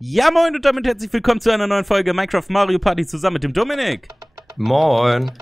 Ja, moin und damit herzlich willkommen zu einer neuen Folge Minecraft Mario Party zusammen mit dem Dominik. Moin.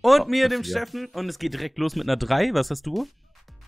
Und oh, mir, dem vier. Steffen. Und es geht direkt los mit einer 3. Was hast du?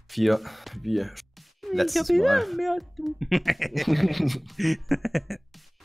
Vier. Wie letztes ich Mal. Mehr als du.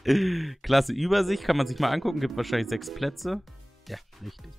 Klasse Übersicht, kann man sich mal angucken. Gibt wahrscheinlich sechs Plätze. Ja, richtig.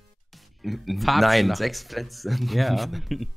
Nein, sechs Plätze. Ja.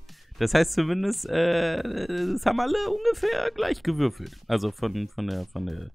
Das heißt zumindest, äh, es haben alle ungefähr gleich gewürfelt. Also von, von der, von der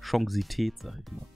Chancität, sag ich mal.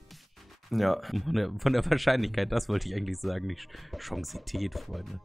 Ja. Von der, von der Wahrscheinlichkeit, das wollte ich eigentlich sagen, nicht Chancität, Freunde.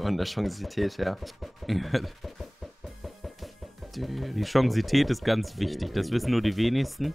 Von der Chancität, ja. Die Chancität ist ganz wichtig, das wissen nur die wenigsten.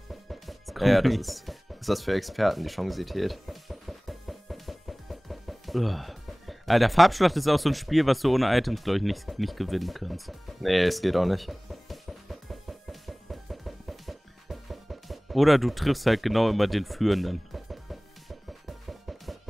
Das ja, das ist, ist das für Experten, die Chancität. Alter, Farbschlacht ist auch so ein Spiel, was du ohne Items, glaube ich, nicht, nicht gewinnen kannst. Nee, es geht auch nicht. Oder du triffst halt genau immer den Führenden.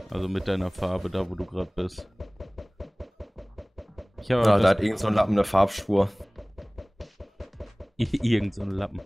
Also mit deiner Farbe, da wo du gerade bist. Ich ja, da hat irgend so ein Lappen eine Farbspur. irgend so ein Lappen.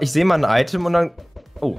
ich sehe mal ein Item und dann... Oh.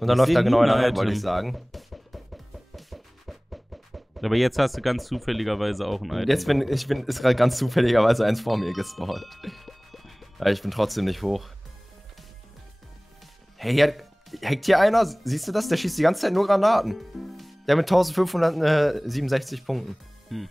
Und dann ich läuft da genau ein, wollte ich sagen. Aber jetzt hast du ganz zufälligerweise auch ein Item. Jetzt bin ich bin ist gerade ganz zufälligerweise eins vor mir gespawnt. Aber ich bin trotzdem nicht hoch. Hey, hier hackt hier einer? Siehst du das? Der schießt die ganze Zeit nur Granaten. Der mit 1567 Punkten. Hm.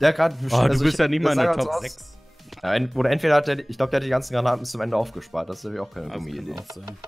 Der hat gerade. Oh, also du bist ich, ja nicht mal in der Top 6. Ja, oder entweder hat der, ich glaube, der hat die ganzen Granaten bis zum Ende aufgespart. Das ist natürlich auch keine dumme Idee. Auch sein.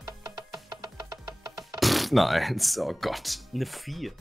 Pff, nein, oh Gott. Eine 4.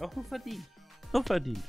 Auch nur verdient. Nur verdient.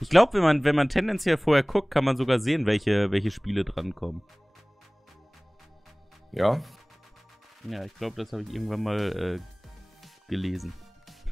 Ich glaube, wenn man, wenn man tendenziell vorher guckt, kann man sogar sehen, welche, welche Spiele drankommen. Ja. Ja, ich glaube, das habe ich irgendwann mal äh, gelesen.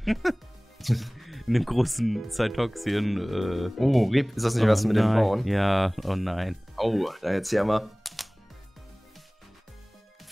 In dem großen Cytoxien. Äh, oh, ist das nicht oh, was mit nein. dem Bauen? Ja, oh nein. Oh, da jetzt hier einmal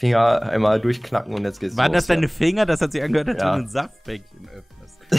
Finger einmal durchknacken und jetzt geht's Waren los, das deine ja. Finger? Das hat sich angehört, als ja. du ein Saftbäckchen öffnest.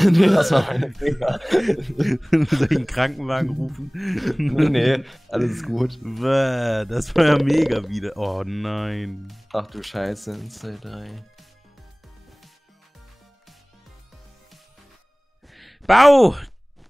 nee, das war meine Finger. Soll ich einen Krankenwagen rufen? nee, nee, alles gut. Das war ja mega wieder. Oh nein. Ach du Scheiße, 1, 2, 3. Bau!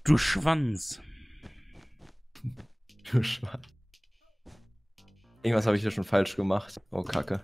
Du Schwanz. Du Schwanz. Irgendwas habe ich hier schon falsch gemacht. Oh, Kacke.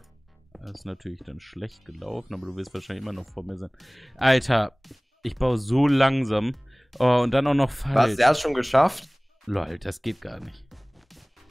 Das ist natürlich dann schlecht gelaufen, aber du wirst wahrscheinlich immer noch vor mir sein. Alter, ich baue so langsam. Oh, und dann auch noch falsch. Was, der hat schon geschafft? Lol, das geht gar nicht.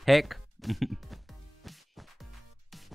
Hack.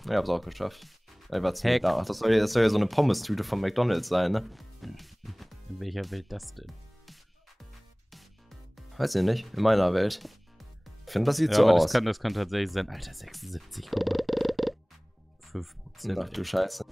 ich hab's auch geschafft. Hack. Ach, das soll, ja, das soll ja so eine Pommes-Tüte von McDonalds sein, ne? In welcher Welt das denn? Weiß ich nicht. In meiner Welt. Ich finde, das sieht ja, so aus. Das kann, das kann tatsächlich sein. Alter, 76, guck mal. 5%. Ach du Scheiße.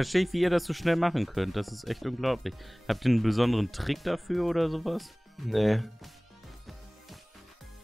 Verstehe ich, wie ihr das so schnell machen könnt. Das ist echt unglaublich. Habt ihr einen besonderen Trick dafür oder sowas? Nee.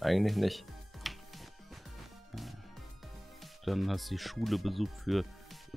Eigentlich nicht. Dann hast du die Schule besucht für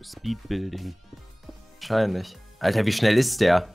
Speedbuilding. Wahrscheinlich. Alter, wie schnell ist der?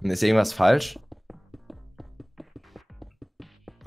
Ist irgendwas falsch?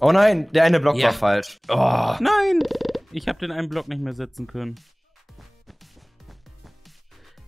Oh nein, der eine Block ja. war falsch. Oh. Nein! Ich habe den einen Block nicht mehr setzen können.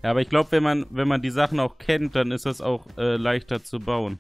Ja, aber ich glaube, wenn man, wenn man die Sachen auch kennt, dann ist das auch äh, leichter zu bauen.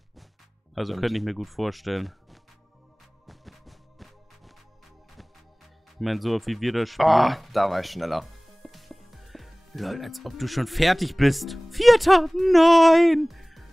Also Stimmt. könnte ich mir gut vorstellen. Ich meine, so wie wir das spielen. Oh, da war ich schneller. Lol, als ob du schon fertig bist. Vierter! Nein!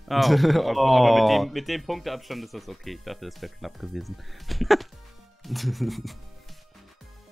Oh, aber, oh. aber mit, dem, mit dem Punkteabstand ist das okay. Ich dachte, es wäre knapp gewesen.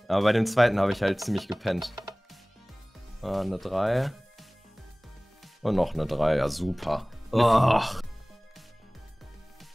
aber bei dem zweiten habe ich halt ziemlich gepennt. Ah, eine 3. Und noch eine 3, ja super. Oh.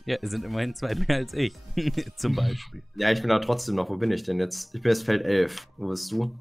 Ja, es sind immerhin zwei mehr als ich. Zum Beispiel. Ja, ich bin da trotzdem noch. Wo bin ich denn jetzt? Ich bin jetzt Feld 11. Wo bist du?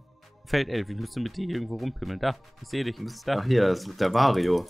Feld 11. Ich müsste mit dir irgendwo rumpimmeln. Da, ich sehe dich. Da. Ach hier, das ist der Vario.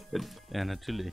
Ja, natürlich.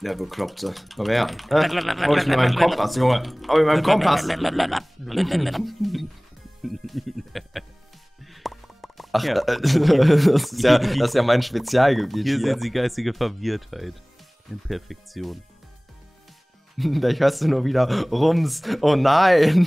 Der Bekloppte. Komm her. Hol ich mir meinen Kompass, Junge. Hol ich meinen Kompass. Ach, Ja. äh, das, ist ja, das ist ja mein Spezialgebiet Hier hier. sehen Sie geistige Verwirrtheit in Perfektion. Da hörst du nur wieder Rums. Oh nein.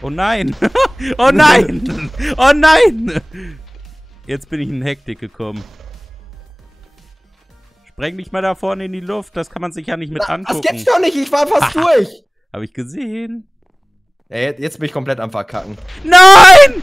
Oh nein! oh nein! Oh nein! Jetzt bin ich in Hektik gekommen. Spreng dich mal da vorne in die Luft, das kann man sich ja nicht mit Das angucken. gibt's doch nicht, ich war fast durch. Habe ich gesehen. Ja, jetzt, jetzt bin ich komplett am Verkacken. Nein!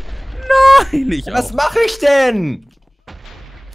Nein! Ich Was mache ich denn?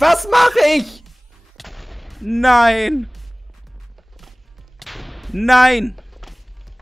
Was mache ich? Nein! Nein!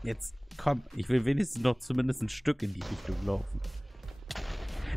Jetzt komm, ich will wenigstens noch zumindest ein Stück in die Richtung laufen.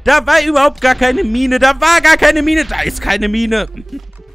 Da war überhaupt gar keine Mine, da war gar keine Mine, da ist keine Mine.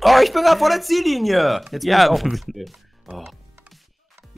Oh, ich bin gerade vor der Ziellinie. Jetzt bin Ja. ich auch. Oh.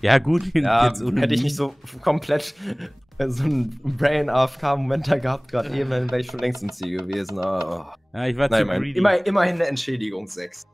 Ja gut, Ja, ohne hätte ich nicht so komplett äh, so einen Brain-AFK-Moment da gehabt, gerade eben, dann wäre ich schon längst im Ziel gewesen. aber, Oh. Ja, ich war Nein, zu mein, greedy. immer, immerhin eine Entschädigung 6.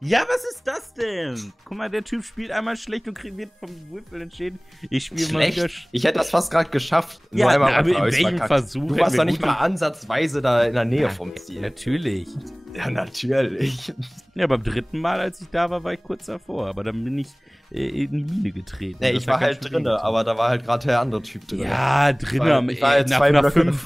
Ja, was ist das denn? Guck mal, der Typ spielt einmal schlecht und kriegt wird vom Whipple entschieden. Ich spiele mal wieder. Ich hätte das fast gerade geschafft. Ja, einmal na, aber in welchem. Versuch Du warst doch nicht mal ansatzweise da in der Nähe vom Ziel. Natürlich. Ja, natürlich. Ja, beim dritten Mal, als ich da war, war ich kurz davor. Aber dann bin ich äh, in die Mine getreten. Nee, ich war halt drinne, aber da war halt gerade der andere Typ drin. Ja, drinnen war- am ich war halt nach, zwei nach Blöcke fünf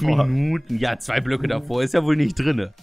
davor. Minuten. Ja, zwei Blöcke davor ist ja wohl nicht drinne.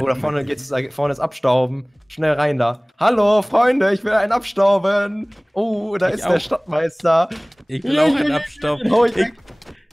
Oh, da vorne geht's, vorne ist Abstauben. Schnell rein da. Hallo, Freunde, ich will einen abstauben. Oh, da Ich ist der auch. Stadtmeister. Ich will auch einen Abstaub. Den hau ich weg.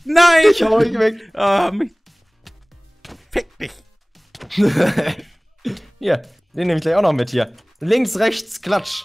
nein! Ich hau ich weg. Ah, mich. Fick dich. hier, den nehme ich gleich auch noch mit hier. Links, rechts, klatsch.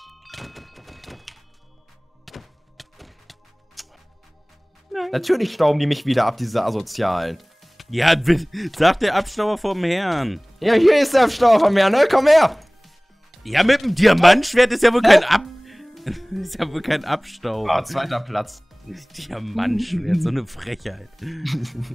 Nein. Natürlich stauben die mich wieder ab, diese Asozialen. Ja, bitte, sag der Abstauber vom Herrn. Ja, hier ist der Abstauber von mir, ne? Komm her. Ja, mit dem Diamantschwert ist ja wohl kein Ab. ist ja wohl kein Abstaub. Ah, zweiter Platz. Diamantschwert, so eine Frechheit.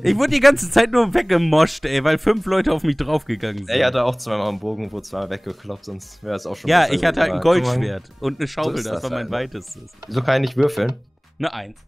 Ich wurde die ganze Zeit nur weggemoscht, ey, weil fünf Leute auf mich draufgegangen sind. Er hatte auch zweimal einen Bogen, wurde zweimal weggekloppt, sonst wäre es auch schon ja, ich hatte halt ein Goldschwert und eine Schaufel, ist das, das war mein halt. weitestes. guck mal, Wieso kann ich nicht würfeln? Eine Eins.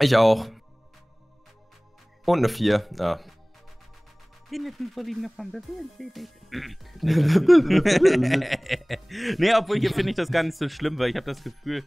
Ich auch. Und eine 4. Ja. nee, obwohl hier finde ich das gar nicht so schlimm, weil ich habe das Gefühl,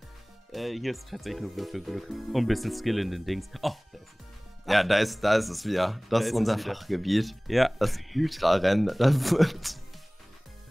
äh, hier ist tatsächlich nur Würfelglück und ein bisschen Skill in den Dings. Oh, da ist es. Ja, da ist, da ist es wieder. Das Da ist unser. Fachgebiet. Ja, Das Ultrarennen.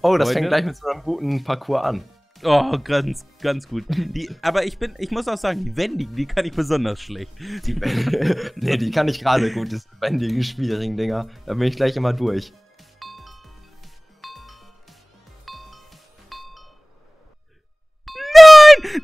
Oh, das Freunde? fängt gleich mit so einem guten Parcours an. Oh, ganz, ganz gut. Die, aber ich bin, ich muss auch sagen, die Wendigen, die kann ich besonders schlecht. Die nee, die kann ich gerade gut, diese wendigen, schwierigen Dinger. Da bin ich gleich immer durch. Nein!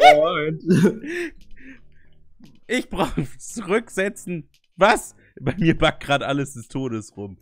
Nein! Ich brauche zurücksetzen. Was? Bei mir backt gerade alles des Todes rum.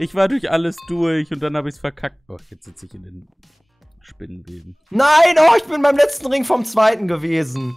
Ich war durch alles durch und dann habe ich es verkackt. Oh, jetzt sitze ich in den Spinnenweben. Nein! Oh, ich bin beim letzten Ring vom zweiten gewesen.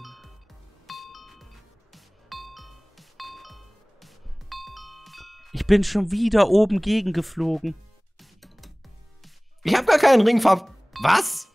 Ich bin schon wieder oben gegengeflogen. Ich habe gar keinen Ring ver... Was?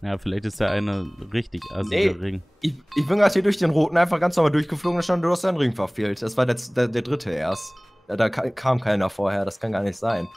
Ja, vielleicht ist da eine richtig assige Nee. Ring. Ich, ich bin gerade hier durch den roten einfach ganz normal durchgeflogen und stand, du hast deinen Ring verfehlt. Das war der, der, der dritte erst. Da, da ka- kam keiner vorher, das kann gar nicht sein.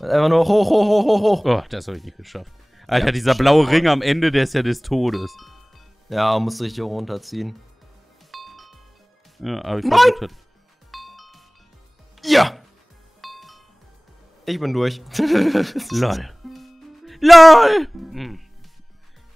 Einfach nur hoch, hoch, hoch, hoch, hoch. Oh, das habe ich nicht geschafft. Alter, Ja, dieser blaue Ring am Ende, der ist ja des Todes. Ja, musst richtig hoch runterziehen. Ja, aber ich Nein! versucht. Ja! Ich bin durch. LOL. LOL!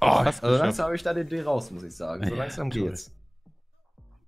Oh, also langsam habe ich da den Dreh raus, muss ich sagen. So Ja, langsam toll. geht's.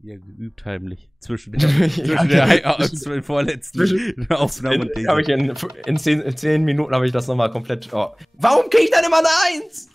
Ja, geübt heimlich. Zwischen der, Ja, zwischen der genau. äh, zwischen den vorletzten Zwischen- Aufnahmen und ich dieser. in, in, zehn, in zehn Minuten habe ich das nochmal komplett. Oh. Warum krieg ich dann immer eine 1?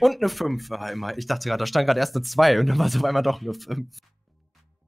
Und eine 5 war einmal. Ich dachte gerade, da stand gerade erst eine 2 und dann war es auf einmal doch eine 5.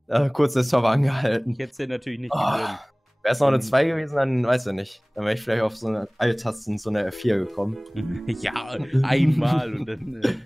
Äh, kurz der Server angehalten. Ich hätte es dir natürlich nicht Oh. gegönnt. Wäre es noch eine 2 gewesen, dann weiß ich nicht. Dann wäre ich vielleicht auf so eine Alt-Tasten, so eine F4 gekommen. Ja, einmal und dann. Äh,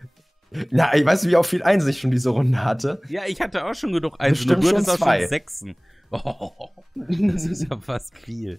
Ja, ich weiß, wie auch viel Einsicht schon diese Runde hatte. ja, ich hatte auch schon genug Einsen. Bestimmt Du schon auch zwei. schon Sechsen. Oh, das ist ja fast viel.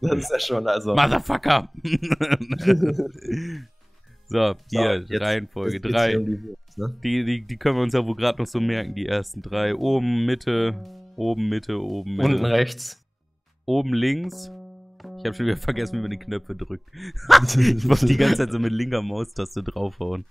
Das ist ja schon, also. Motherfucker! So, hier, jetzt- Reihenfolge Jetzt geht's 3. hier um die ne? Die, die, die können wir uns ja wohl gerade noch so merken, die ersten drei. Oben, Mitte, oben, Mitte, oben, Mitte. Unten rechts. Oben links. Ich habe schon wieder vergessen, wie man die Knöpfe drückt. Ich muss die ganze Zeit so mit linker Maustaste draufhauen.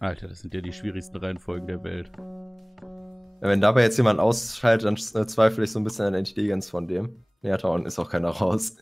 Alter, das sind ja die schwierigsten Reihenfolgen der Welt. Ja, Wenn dabei jetzt jemand ausschaltet, dann äh, zweifle ich so ein bisschen an der Intelligenz von dem. Ja, da unten ist auch keiner raus.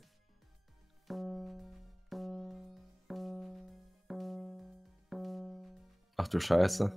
Ach du Scheiße.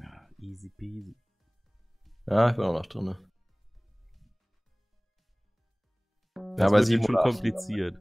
Ja, easy peasy. Ja, ich bin auch noch drin. Ja, aber sieben schon kompliziert.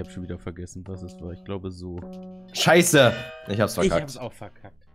Habe schon wieder vergessen, was es war. Ich glaube so. Scheiße! Ich hab's Ich verkackt. hab's auch verkackt.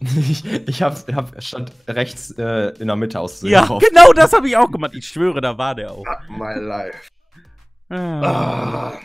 Ich, ich hab, hab stand rechts äh, in der Mitte auszusehen. Ja, drauf. genau das habe ich auch gemacht. Ich schwöre, da war der auch. My life. Ah. Ah.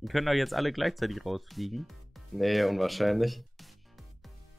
Wir können doch jetzt alle gleichzeitig rausfliegen. Nee, unwahrscheinlich.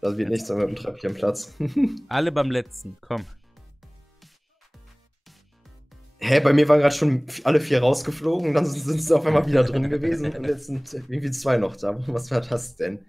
Das wird nicht so mit dem Treppchenplatz. Alle beim letzten, komm. Hä, bei mir waren gerade schon alle vier rausgeflogen, dann sind sie auf einmal wieder drin gewesen und jetzt sind irgendwie zwei noch da. Was war das denn?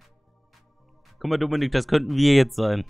Guck mal, Dominik, das könnten wir jetzt sein.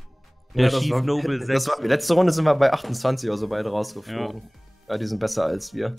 Der das Chief war- Noble das 6. war, Letzte Runde sind wir bei 28 oder so beide rausgeflogen. Ja, die sind besser als wir.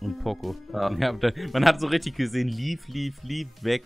Und Poco. Ja. Ja, man hat so richtig gesehen, lief, lief, lief, weg.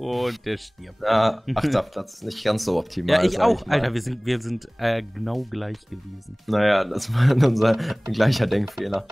Und der stirbt. Ja, achter Platz, nicht ganz so optimal. Ja, ich auch. mal. Alter, wir sind, wir sind äh, genau gleich gewesen. Naja, das war unser gleicher Denkfehler.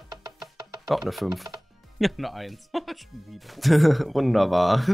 Auch eine 5. Ja, eine Eins. Schon wieder. Wunderbar.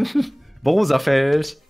Bosafeld.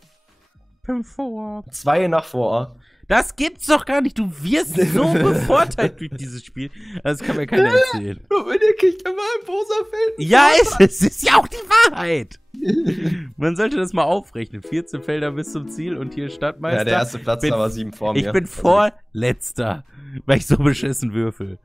Fünf vor. Zwei nach vor. Das gibt's doch gar nicht. Du wirst so bevorteilt durch dieses Spiel. Das kann mir keiner erzählen. Dominik kriegt immer ein Bosafeld. Ja, ist es. Ist ja auch die Wahrheit. Man sollte das mal aufrechnen. 14 Felder bis zum Ziel und hier Stadtmeister. Ja, der erste Platz bin- war sieben vor mir. ich bin vorletzter, weil ich so beschissen würfel.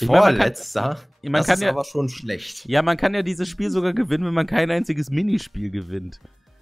Ich meine, man kann- Vorletzter. Man das kann ist ja, aber schon schlecht. ja, man kann ja dieses Spiel sogar gewinnen, wenn man kein einziges Minispiel gewinnt.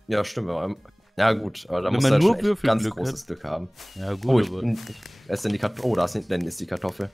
Ja, stimmt. Ja, gut, aber da Wenn muss man nur Würfelglück ganz hat. großes Glück haben. Ja, gut, Oh, ich bin. Ist denn die Kartoffel? Oh, da ist hinten ist die Kartoffel.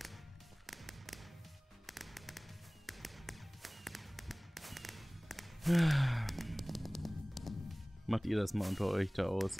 macht ihr das mal unter euch da aus.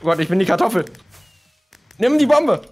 Oh Gott, ich bin die Kartoffel. Nimm die Bombe.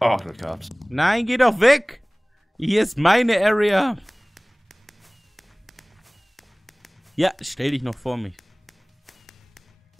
Oh, Glück gehabt. Nein, geh doch weg! Hier ist meine Area. Ja, stell dich noch vor mich.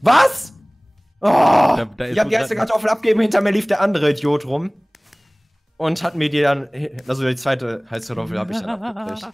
Was? Oh, da ist ich hab die erste Kartoffel abgegeben, hinter mir lief der andere Idiot rum. Und hat mir die dann. Also die zweite Heißkartoffel habe ich dann abgekriegt.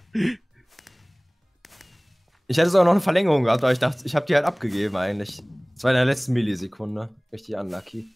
Ich hätte sogar noch eine Verlängerung gehabt, aber ich dachte, ich habe die halt abgegeben eigentlich. Das war in der letzten Millisekunde. Richtig unlucky.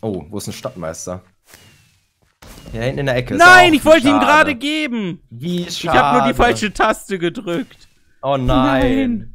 Oh, wo ist ein Stadtmeister? Ja, hinten in der Ecke. Nein, ich wollte ihm schade. gerade geben. Wie Ich schade. habe nur die falsche Taste gedrückt. Oh nein.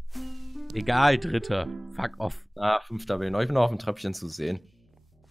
Egal, dritter. Fuck off. Ah, fünfter bin ich. Ich bin noch auf dem Treppchen zu sehen.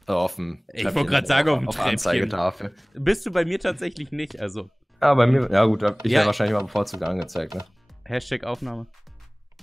Äh, auf dem Ich wollte gerade sagen, auf dem der Treppchen. Anzeigetafel. Bist du bei mir tatsächlich nicht, also. Ja, bei mir, ja gut, ich Ja. wäre wahrscheinlich mal bevorzugt angezeigt, ne? Hashtag Aufnahme.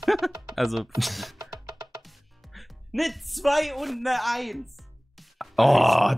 also. Eine 2 und eine 1. Oh,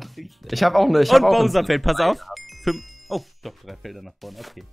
ich habe auch eine. Ich Und hab auch Bowser fällt, pass auf. Fünf. Oh, doch, drei Felder nach vorne, okay.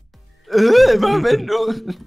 Äh, immer wenn du.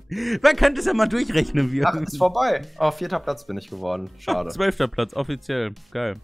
Man könnte es ja mal durchrechnen, wie. Ach, ist vorbei. Oh, vierter Platz bin ich geworden. Schade. Zwölfter Platz, offiziell. Geil.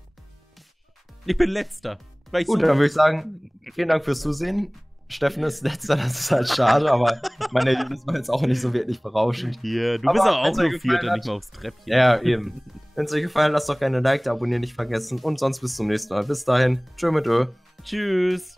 Ich bin letzter. Gut, so dann würde ich sagen, vielen Dank fürs Zusehen. Steffen ist letzter, das ist halt schade, aber meine Ergebnisse war jetzt auch nicht so wirklich berauschend. Hier, du Aber bist aber auch nur gefallen Vierter, hat- nicht mal aufs Treppchen. Ja, eben. Wenn es euch gefallen hat, lasst doch gerne ein Like da, abonnieren nicht vergessen und sonst bis zum nächsten Mal. Bis dahin, tschö mit Ö. Tschüss.